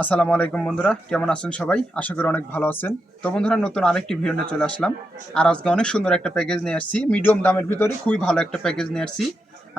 আসসালামু আলাইকুম বন্ধুরা, কেমন আছেন সবাই? আশা করি অনেক ভালো আছেন। তো বন্ধুরা, নতুন আরেকটি ভিডিও নিয়ে চলে আসলাম। আর আজকে অনেক সুন্দর একটা প্যাকেজ নিয়ে আসছি। মিডিয়াম দামের ভিতরে খুবই ভালো একটা প্যাকেজ নিয়ে আসছি।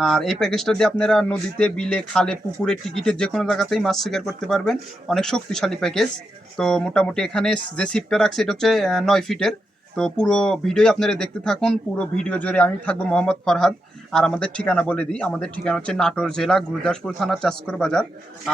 আর এই প্যাকেজটা দিয়ে আপনারা নদীতে, বিলে, খালে, পুকুরে, টিকিটে যে কোনো জায়গাতেই মাছ শিকার করতে পারবেন। অনেক শক্তিশালী প্যাকেজ তো মোটামুটি এখানে যে সিপটা রাখছে, এটা হচ্ছে নয় ফিটের তো পুরো ভিডিও আপনারা দেখতে থাকুন, পুরো ভিডিও জুড়ে আমি থাকব মোহাম্মদ ফরহাদ। আর আমাদের ঠিকানা বলে দিই, আমাদের ঠিকানা হচ্ছে নাটোর জেলা, গুরুদাসপুর থানা চাষকর বাজার।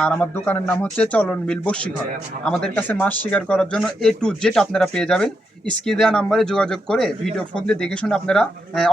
আর আমার দোকানের নাম হচ্ছে চলন মিল বসিঘর। আমাদের কাছে মাছ শিকার করার জন্য এ টু জেড আপনারা পেয়ে যাবেন। স্ক্রিনে দেওয়া নাম্বারে যোগাযোগ করে ভিডিও ফোন দিয়ে দেখে শুনে আপনারা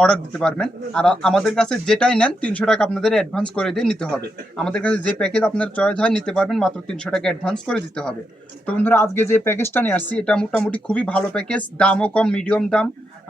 অর্ডার দিতে পারবেন। আর আমাদের কাছে যেটাই নেন, তিনশো টাকা আপনাদের অ্যাডভান্স করে দিয়ে নিতে হবে। আমাদের কাছে যে প্যাকেজ আপনার চয়েস হয়, নিতে পারবেন, মাত্র তিনশো টাকা অ্যাডভান্স করে দিতে হবে। তো বন্ধুরা, আজকে যে প্যাকেজটা নিয়ে আসছি, এটা মোটামুটি খুবই ভালো প্যাকেজ দামও কম মিডিয়াম দাম,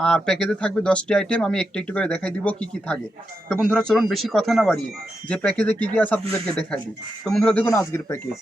আর প্যাকেজে থাকবে দশটি আইটেম আমি একটু একটু করে দেখাই দিব কি কি থাকে। তো বন্ধুরা, চলুন বেশি কথা না বাড়িয়ে, যে প্যাকেজে কি কি আছে আপনাদেরকে দেখাই দিই। তো বন্ধুরা, দেখুন আজকের প্যাকেজ।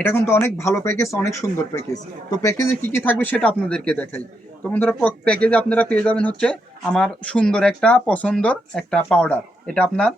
এটা কিন্তু অনেক ভালো প্যাকেজ, অনেক সুন্দর প্যাকেজ। তো প্যাকেজে কি কি থাকবে সেটা আপনাদেরকে দেখাই। তো বন্ধুরা প্যাকেজে আপনারা পেয়ে যাবেন হচ্ছে আমার সুন্দর একটা, পছন্দর একটা পাউডার এটা আপনার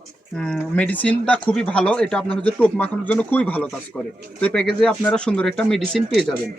মেডিসিনটা খুবই ভালো। এটা আপনার হচ্ছে টোপ মাখানোর জন্য খুবই ভালো কাজ করে। তো এই প্যাকেজে আপনারা সুন্দর একটা মেডিসিন পেয়ে যাবেন।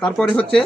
তারপরে হচ্ছে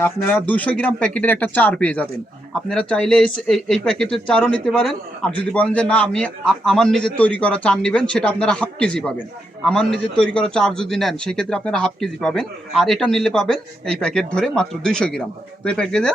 আপনারা দুইশো গ্রাম প্যাকেটের একটা চার পেয়ে যাবেন। আপনারা চাইলে এই- প্যাকেটের চারও নিতে পারেন। আর যদি বলেন যে, না, আমি আমার নিজের তৈরি করা চার নেবেন, সেটা আপনারা হাফ কেজি পাবেন। আমার নিজের তৈরি করা চার যদি নেন, সেক্ষেত্রে আপনারা হাফ কেজি পাবেন। আর এটা নিলে পাবেন এই প্যাকেট ধরে মাত্র দুইশো গ্রাম। তো এই প্যাকেজে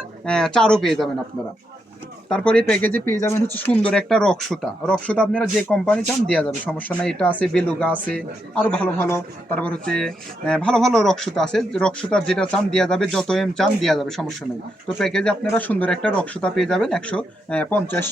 চারও পেয়ে যাবেন আপনারা। তারপরে এই প্যাকেজে পেয়ে যাবেন হচ্ছে সুন্দর একটা রক্সুতা। রক্সুতা আপনারা যে কোম্পানি চান দেওয়া যাবে, সমস্যা নাই। এটা আছে, বেলুগা আছে আরও ভালো ভালো। তারপর হচ্ছে ভালো ভালো রক্সুতা আছে। রক্সুতার যেটা চান দেওয়া যাবে, যত এম চান দেওয়া যাবে, সমস্যা নেই। তো প্যাকেজে আপনারা সুন্দর একটা রক্সুতা পেয়ে যাবেন একশো পঞ্চাশ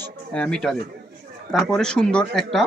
মিটারের তারপরে সুন্দর একটা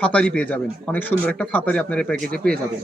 ফাতারি পেয়ে যাবেন। অনেক সুন্দর একটা ফাতারি আপনারা প্যাকেজে পেয়ে যাবেন।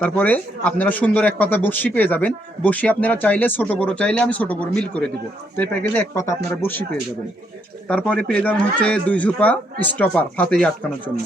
তারপরে আপনারা সুন্দর এক পাতা বর্ষি পেয়ে যাবেন। বর্ষি আপনারা চাইলে, ছোট বড় চাইলে আমি ছোট বড় মিল করে দিব। তো এই প্যাকেজে এক পাতা আপনারা বর্ষি পেয়ে যাবেন। তারপরে পেয়ে যাবেন হচ্ছে দুই ঝোপা স্টপার ফাতারি আটকানোর জন্য।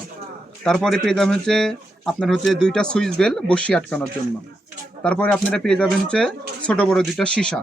তারপরে পেয়ে যাবেন হচ্ছে আপনার হচ্ছে দুইটা সুইচ বেল বর্ষি আটকানোর জন্য। তারপরে আপনারা পেয়ে যাবেন হচ্ছে ছোট বড় দুইটা সীসা।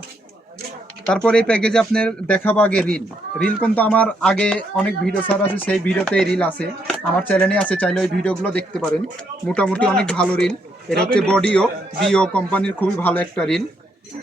তারপরে এই প্যাকেজে আপনার দেখাবো আগে রিল রিল কিন্তু আমার আগে অনেক ভিডিও সার আছে, সেই ভিডিওতে রিল আছে। আমার চ্যানেলে আছে, চাইলে ওই ভিডিওগুলো দেখতে পারেন। মোটামুটি অনেক ভালো রিল এটা হচ্ছে বডিও বিও কোম্পানির খুবই ভালো একটা রিল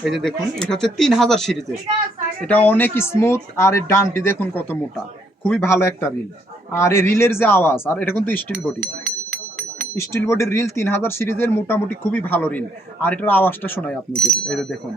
এই যে দেখুন, এটা হচ্ছে তিন হাজার সিরিজের। এটা অনেক স্মুথ আর এর ডানটি দেখুন কত মোটা। খুবই ভালো একটা রিল আর এই রিলের যে আওয়াজ, আর এটা কিন্তু স্টিল বডি স্টিল বডির রিল তিন হাজার সিরিজের মোটামুটি খুবই ভালো রিল আর এটার আওয়াজটা শোনায় আপনাদের। এই যে দেখুন।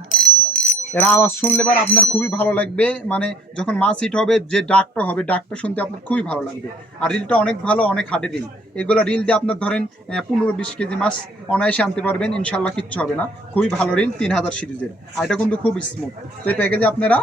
এর আওয়াজ শুনলে পর আপনার খুবই ভালো লাগবে। মানে যখন মাছ হিট হবে, যে ডাকটা হবে, ডাকটা শুনতে আপনার খুবই ভালো লাগবে। আর রিলটা অনেক ভালো, অনেক হাটে রিল এগুলো রিল দিয়ে আপনার ধরেন পনেরো বিশ কেজি মাছ অনায়াসে আনতে পারবেন ইনশাল্লাহ কিচ্ছু হবে না। খুবই ভালো রিল তিন হাজার সিরিজের আর এটা কিন্তু খুব স্মুথ তো এই প্যাকেজে আপনারা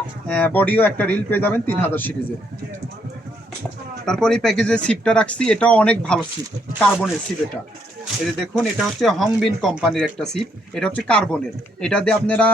বডিও একটা রিল পেয়ে যাবেন তিন হাজার সিরিজের তারপর এই প্যাকেজে সিপটা রাখছি, এটা অনেক ভালো সিপ কার্বনের সিপ এটা। যে দেখুন, এটা হচ্ছে হংবিন কোম্পানির একটা সিপ এটা হচ্ছে কার্বনের এটা দিয়ে আপনারা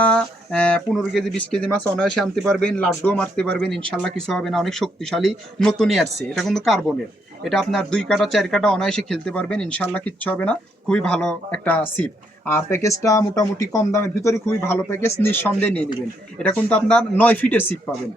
পনেরো কেজি, বিশ কেজি মাছ অনায়াসে আনতে পারবেন, লাড্ডুও মারতে পারবেন, ইনশাল্লাহ কিছু হবে না, অনেক শক্তিশালী, নতুনই আসছে। এটা কিন্তু কার্বনের এটা আপনার দুই কাটা, চার কাটা অনায়াসে খেলতে পারবেন, ইনশাল্লাহ কিচ্ছু হবে না, খুবই ভালো একটা সিপ আর প্যাকেজটা মোটামুটি কম দামের ভিতরে খুবই ভালো প্যাকেজ নিঃসন্দেহে নিয়ে নেবেন। এটা কিন্তু আপনার নয় ফিটের সিপ পাবেন।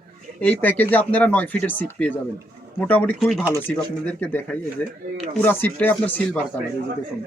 এই প্যাকেজে আপনারা নয় ফিটের সিপ পেয়ে যাবেন। মোটামুটি খুবই ভালো সিপ আপনাদেরকে দেখাই, এই যে পুরা সিপটাই আপনার সিলভার কালার এই যে দেখুন,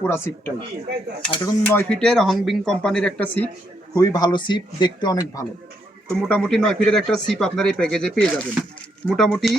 পুরা সিপটাই আর দেখুন নয় ফিটের হংবিং কোম্পানির একটা সিপ খুবই ভালো সিপ দেখতে অনেক ভালো। তো মোটামুটি নয় ফিটের একটা সিপ আপনার এই প্যাকেজে পেয়ে যাবেন। মোটামুটি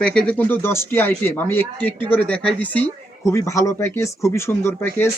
প্যাকেজে কিন্তু দশটি আইটেম আমি একটি একটি করে দেখাই দিছি। খুবই ভালো প্যাকেজ খুবই সুন্দর প্যাকেজ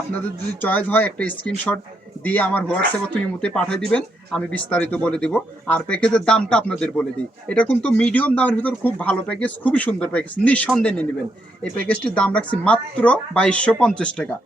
আপনাদের যদি চয়েস হয়, একটা স্ক্রিনশট দিয়ে আমার হোয়াটসঅ্যাপ তুমি মতে পাঠিয়ে দিবেন, আমি বিস্তারিত বলে দিব। আর প্যাকেজের দামটা আপনাদের বলে দিই। এটা কিন্তু মিডিয়াম দামের ভিতর খুব ভালো প্যাকেজ খুবই সুন্দর প্যাকেজ নিঃসন্দেহে নিয়ে নেবেন। এই প্যাকেজটির দাম রাখছি মাত্র বাইশশো পঞ্চাশ টাকা।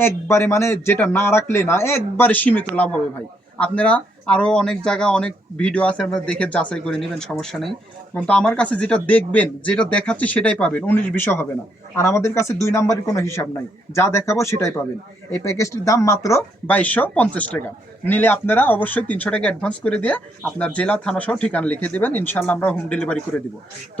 একবারে মানে যেটা না রাখলে না, একবারে সীমিত লাভ হবে ভাই। আপনারা আরও অনেক জায়গা অনেক ভিডিও আছে, আপনারা দেখে যাচাই করে নেবেন, সমস্যা নেই। কিন্তু আমার কাছে যেটা দেখবেন, যেটা দেখাচ্ছি সেটাই পাবেন, উনিশ বিষয় হবে না। আর আমাদের কাছে দুই নাম্বারের কোনো হিসাব নাই। যা দেখাবো সেটাই পাবেন। এই প্যাকেজটির দাম মাত্র বাইশশো পঞ্চাশ টাকা। নিলে আপনারা অবশ্যই তিনশো টাকা অ্যাডভান্স করে দিয়ে আপনার জেলা, থানা সহ ঠিকানা লিখে দেবেন। ইনশাল্লাহ আমরা হোম ডেলিভারি করে দিব। তো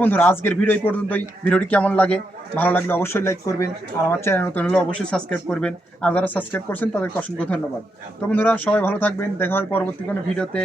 বন্ধুরা, আজকের ভিডিও এই পর্যন্তই। ভিডিওটি কেমন লাগে? ভালো লাগলে অবশ্যই লাইক করবেন। আর আমার চ্যানেল নতুন হলে অবশ্যই সাবস্ক্রাইব করবেন। আর যারা সাবস্ক্রাইব করছেন, তাদেরকে অসংখ্য ধন্যবাদ। তো বন্ধুরা, সবাই ভালো থাকবেন। দেখা হয় পরবর্তী কোনো ভিডিওতে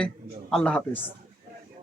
আল্লাহ হাফেজ।